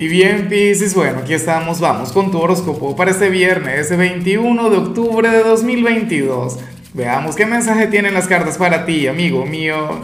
Y bien, Piscis, bueno, aquí estamos, vamos con tu horóscopo para este viernes, ese 21 de octubre de 2022. Veamos qué mensaje tienen las cartas para ti, amigo mío.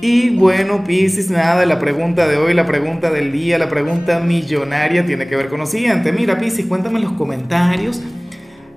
Y bueno, Piscis, nada, la pregunta de hoy, la pregunta del día, la pregunta millonaria tiene que ver con lo siguiente. Mira, Piscis, cuéntame en los comentarios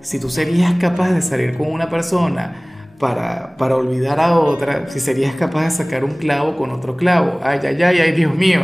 si tú serías capaz de salir con una persona para, para olvidar a otra, si serías capaz de sacar un clavo con otro clavo. Ay, ay, ay, ay, Dios mío.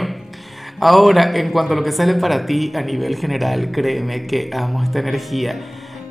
Ahora, en cuanto a lo que sale para ti a nivel general, créeme que amo esta energía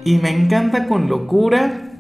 y me encanta con locura,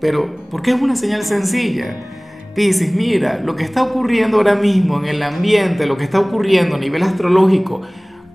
pero porque es una señal sencilla. Piscis, mira, lo que está ocurriendo ahora mismo en el ambiente, lo que está ocurriendo a nivel astrológico,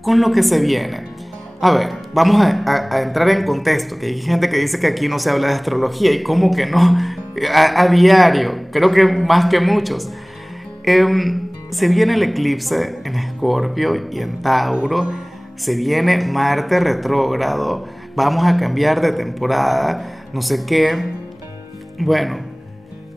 con lo que se viene. A ver, vamos a, entrar en contexto, que hay gente que dice que aquí no se habla de astrología y cómo que no, a, diario, creo que más que muchos. Eh, se viene el eclipse en Escorpio y en Tauro, se viene Marte retrógrado, vamos a cambiar de temporada, no sé qué. Bueno,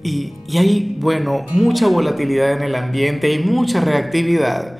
y, y, hay, bueno, mucha volatilidad en el ambiente y mucha reactividad.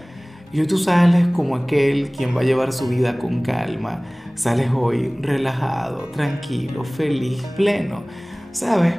Y hoy tú sales como aquel quien va a llevar su vida con calma. Sales hoy relajado, tranquilo, feliz, pleno. ¿Sabes?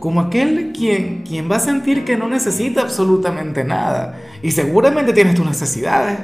Como aquel quien, quien va a sentir que no necesita absolutamente nada. Y seguramente tienes tus necesidades.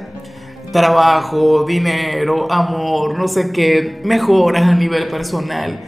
Trabajo, dinero, amor, no sé qué, mejoras a nivel personal.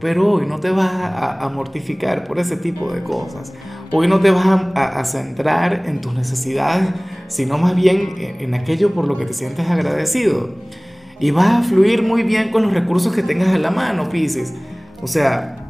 Pero hoy no te vas a, mortificar por ese tipo de cosas. Hoy no te vas a, centrar en tus necesidades, sino más bien en, en aquello por lo que te sientes agradecido. Y vas a fluir muy bien con los recursos que tengas a la mano, Pisces. O sea,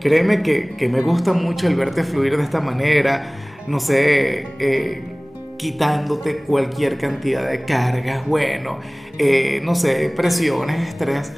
Créeme que, me gusta mucho el verte fluir de esta manera, no sé, eh, quitándote cualquier cantidad de cargas, bueno, eh, no sé, presiones, estrés.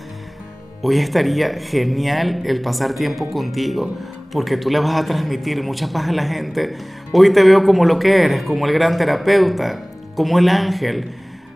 Hoy estaría genial el pasar tiempo contigo porque tú le vas a transmitir mucha paz a la gente. Hoy te veo como lo que eres, como el gran terapeuta, como el ángel,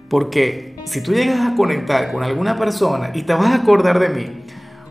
porque si tú llegas a conectar con alguna persona y te vas a acordar de mí,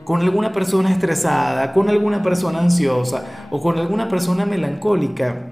con alguna persona estresada, con alguna persona ansiosa o con alguna persona melancólica,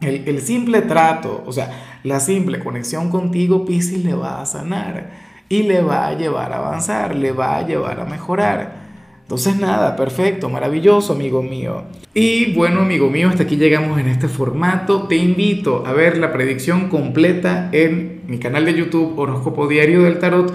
el, simple trato, o sea, la simple conexión contigo, Piscis, le va a sanar y le va a llevar a avanzar, le va a llevar a mejorar. Entonces nada, perfecto, maravilloso, amigo mío. Y bueno, amigo mío, hasta aquí llegamos en este formato. Te invito a ver la predicción completa en mi canal de YouTube Horóscopo Diario del Tarot